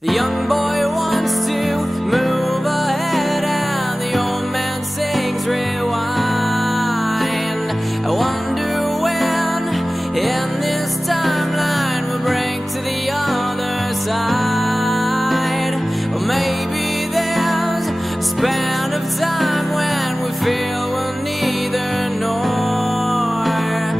The young boy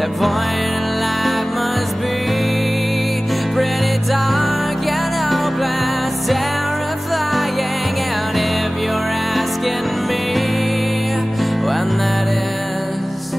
That point in life must be pretty dark and hopeless, terrifying. And if you're asking me when that is,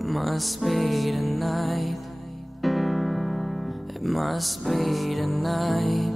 it must be tonight. It must be tonight.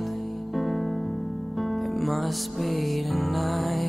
It must be tonight.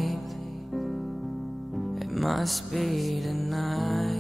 Must be tonight.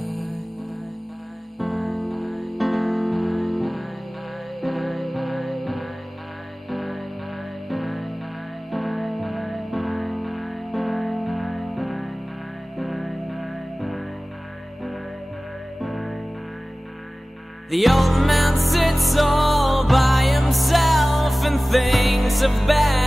The old man sits all by himself and thinks of better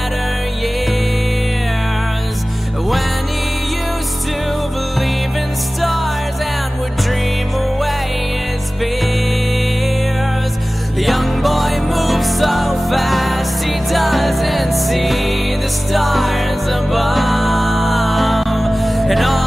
and all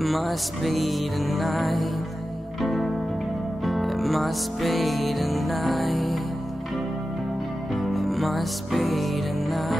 must be tonight. It must be tonight. It must be tonight.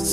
And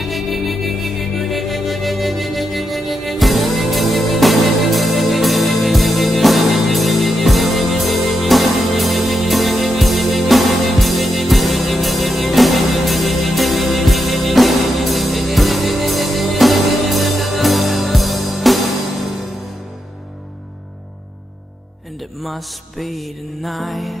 it must be tonight.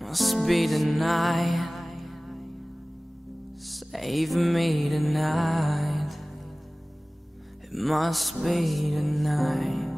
Must be tonight. Save me tonight. It must be tonight.